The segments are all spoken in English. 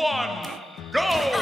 one, go!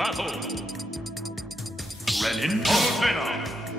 Battle! Renin Palutena!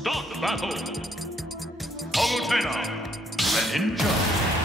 Start the battle! Palutena, Greninja.